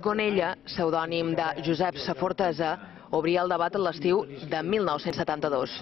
Gonella, pseudònim de Josep Safortesa, obria el debat en l'estiu de 1972.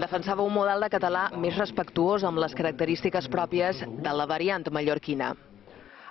Defensava un model de català més respectuós amb les característiques pròpies de la variant mallorquina.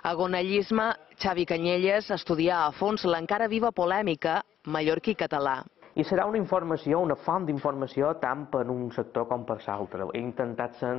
A gonellisme, Xavi Canyelles estudia a fons l'encara viva polèmica mallorquí-català. I serà una informació, una font d'informació tant per un sector com per l'altre. He intentat ser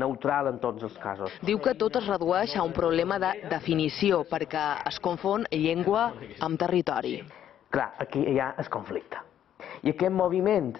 neutral en tots els casos. Diu que tot es redueix a un problema de definició perquè es confon llengua amb territori. Clar, aquí hi ha el conflicte. I aquest moviment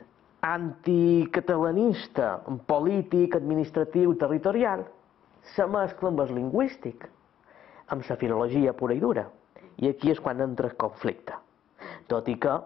anticatalanista, polític, administratiu, territorial, se mescla amb el lingüístic, amb la filologia pura i dura. I aquí és quan entra el conflicte. Tot i que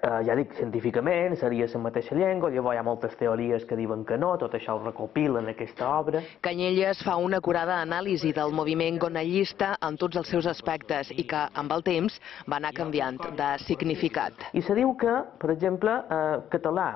eh, ja dic, científicament seria la mateixa llengua, llavors hi ha moltes teories que diuen que no, tot això ho recopila en aquesta obra. Canyelles fa una acurada anàlisi del moviment gonellista en tots els seus aspectes i que, amb el temps, va anar canviant de significat. I se diu que, per exemple, eh, català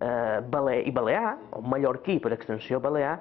eh, bale i balear, o mallorquí per extensió balear,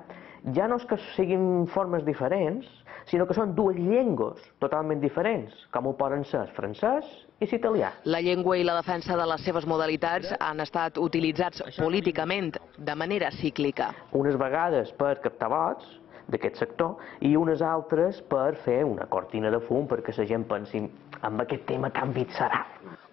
ja no és que siguin formes diferents, sinó que són dues llengües totalment diferents, com ho poden ser el francès i l'italià. La llengua i la defensa de les seves modalitats han estat utilitzats políticament de manera cíclica. Unes vegades per captar vots d'aquest sector i unes altres per fer una cortina de fum perquè la gent pensi en aquest tema tan visceral.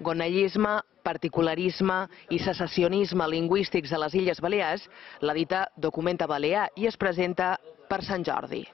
Gonellisme, particularisme i secessionisme lingüístics a les Illes Balears, la dita documenta Balear i es presenta per Sant Jordi.